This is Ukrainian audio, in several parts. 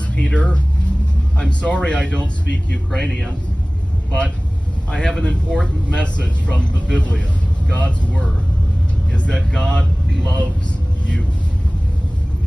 is Peter. I'm sorry I don't speak Ukrainian, but I have an important message from the Biblia, God's Word, is that God loves you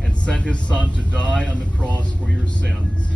and sent his Son to die on the cross for your sins.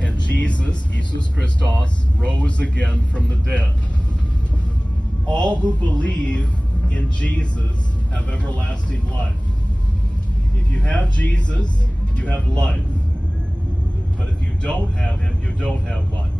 And Jesus, Jesus Christos, rose again from the dead. All who believe in Jesus have everlasting life. If you have Jesus, you have life. But if you don't have him, you don't have life.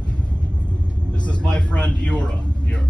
This is my friend Yura here.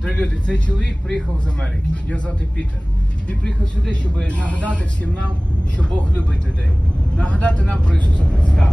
Дорогі люди, цей чоловік приїхав з Америки. Його звати Пітер. Він приїхав сюди, щоб нагадати всім нам, що Бог любить людей. Нагадати нам про Ісуса Христа.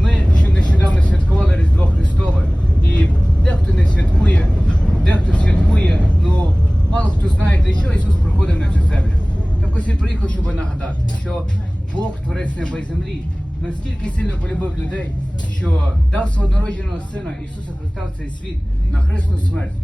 Ми ще нещодавно святкували Різдво Христове, і дехто не святкує, дехто святкує, ну мало хто знає, для чого Ісус приходив на цю землю. Так ось він приїхав, щоб нагадати, що Бог, творець неба і землі, настільки сильно полюбив людей, що дав свого однородженого сина Ісуса Христа в цей світ на хресну смерть.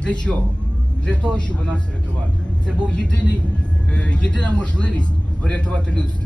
Для чого? Для того, щоб нас врятувати. Це був єдиний, е, єдина можливість врятувати людство.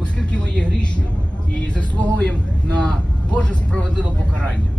Оскільки ми є грішні і заслуговуємо на Боже справедливе покарання.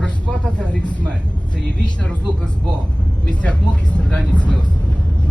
Розплата за гріх смерть це є вічна розлука з Богом, в місцях муки, страдань і смилості.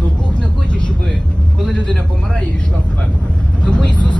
Бог не хоче, щоб коли людина помирає, йшла в пекло. Тому Ісус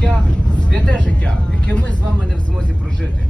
життя, святе життя, яке ми з вами не в змозі прожити.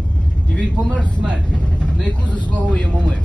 І Він помер смертю, на яку заслуговуємо ми.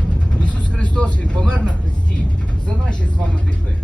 Ісус Христос, Він помер на Христі за наші з вами гріхи.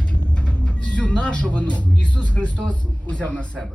Всю нашу вину Ісус Христос узяв на себе.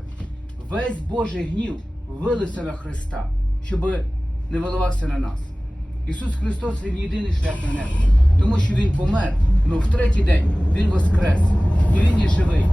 Весь Божий гнів вилився на Христа, щоб не виливався на нас. Ісус Христос Він єдиний шлях на небо, тому що Він помер, але в третій день Він воскрес, і Він є живий.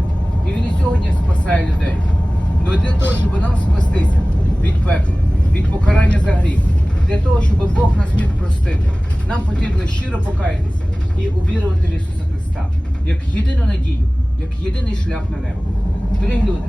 І Він і сьогодні спасає людей. Але для того, щоб нам спастися від пекла, від покарання за гріх, для того, щоб Бог нас міг простити, нам потрібно щиро покаятися і увірувати в Ісуса Христа як єдину надію, як єдиний шлях на небо. Дорогі люди,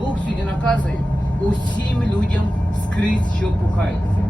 Бог сьогодні наказує усім людям скрізь, що покаються.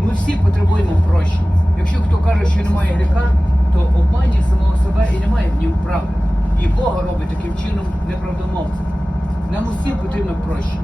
Ми всі потребуємо прощення. Якщо хто каже, що немає гріха, то обманює самого себе і немає в нім правди. І Бога робить таким чином неправдомовцем. Нам усім потрібно прощення.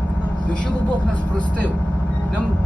Якщо б Бог нас простив, нам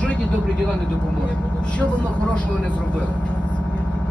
жодні добрі діла не допоможуть. Що б ми хорошого не зробили?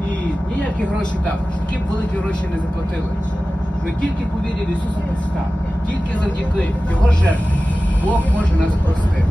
І ніякі гроші також, які б великі гроші не заплатили. Ми тільки по вірі в Ісуса Христа, тільки завдяки Його жертві Бог може нас простити.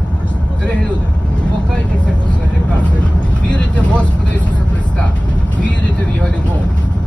Дорогі люди, покайтеся в своїх вірите в Господа Ісуса Христа, вірите в Його любов,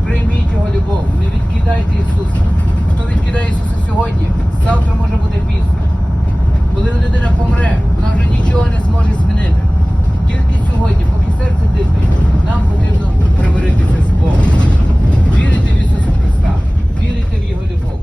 прийміть Його любов, не відкидайте Ісуса. Хто відкидає Ісуса сьогодні, завтра може бути пізно. Коли людина помре, вона вже нічого не зможе змінити. Тільки сьогодні, поки серце дихає, нам потрібно примиритися з Богом. Вірите в Ісуса Христа, вірите в Його любов,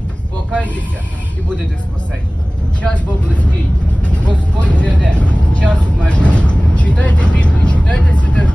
покайтеся і будете спасені. Час був близький, Господь гляде, час обмежений. Читайте Біблію, читайте святе,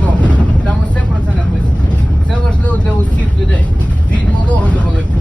Слово. Там усе про це написано. Це важливо для усіх людей, від малого до великого.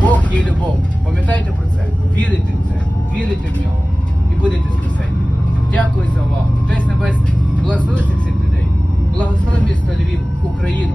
Бог є любов. Пам'ятайте про це, вірите в це, вірите в нього і будете спасені. Дякую за увагу. Десь Небесний, благослови цих людей. Благослови місто Львів, Україну,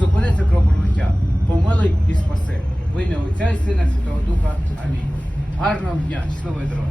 зупини це кровопролиття, помилуй і спаси. В ім'я Отця і Сина Святого Духа. Амінь. Гарного дня, щасливої дороги.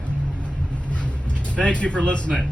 Thank you for listening.